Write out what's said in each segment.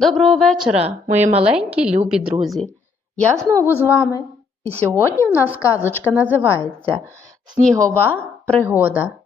Доброго вечора, мої маленькі любі друзі. Я знову з вами. І сьогодні в нас казочка називається Снігова пригода.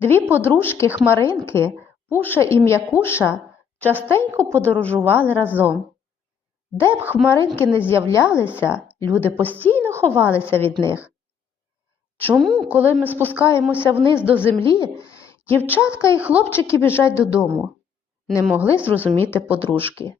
Дві подружки Хмаринки, Пуша і М'якуша, частенько подорожували разом. Де б хмаринки не з'являлися, люди постійно ховалися від них. Чому, коли ми спускаємося вниз до землі, дівчатка і хлопчики біжать додому? Не могли зрозуміти подружки.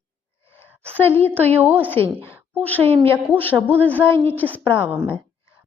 Все літо і осінь Пуша і М'якуша були зайняті справами,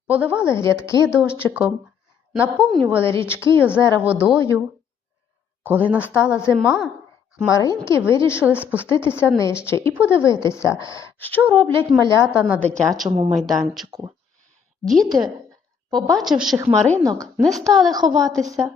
поливали грядки дощиком, наповнювали річки й озера водою. Коли настала зима, хмаринки вирішили спуститися нижче і подивитися, що роблять малята на дитячому майданчику. Діти, побачивши хмаринок, не стали ховатися.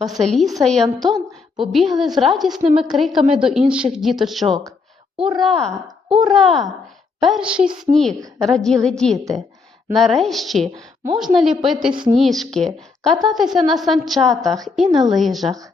Василіса і Антон побігли з радісними криками до інших діточок. Ура! Ура! Перший сніг! раділи діти. Нарешті можна ліпити сніжки, кататися на санчатах і на лижах.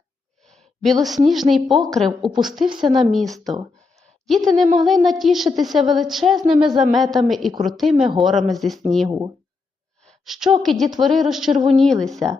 Білосніжний покрив опустився на місто. Діти не могли натішитися величезними заметами і крутими горами зі снігу. Щоки дітвори розчервонілися,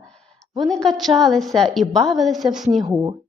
вони качалися і бавилися в снігу.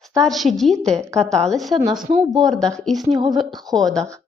Старші діти каталися на сноубордах і сніговиходах.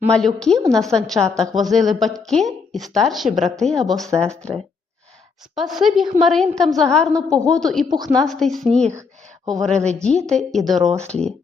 Малюків на санчатах возили батьки і старші брати або сестри. Спасибі хмаринкам за гарну погоду і пухнастий сніг, говорили діти і дорослі.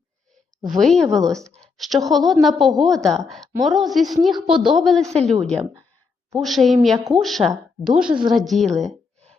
Виявилось, що холодна погода, мороз і сніг подобалися людям. Пуша і м'якуша дуже зраділи.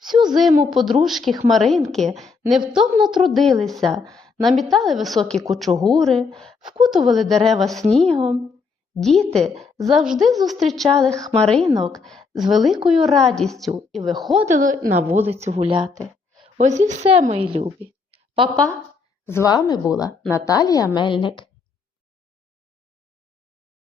Всю зиму подружки хмаринки невтомно трудилися, намітали високі кучугури, вкутували дерева снігом. Діти завжди зустрічали хмаринок з великою радістю і виходили на вулицю гуляти. Ось і все, мої любі. Папа, з вами була Наталія Мельник.